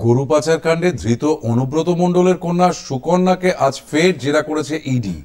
গরু পাচার কাণ্ডে ধৃত অনুব্রত মণ্ডলের কন্যা সুকন্যাকে আজ ফের জেরা করেছে ইডি।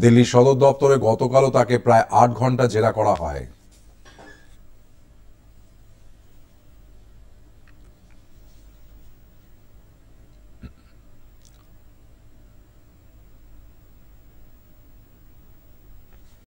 দিল্লি সদর দপ্তরে গতকালও তাকে প্রায় আট ঘণ্টা জেরা করা হয়।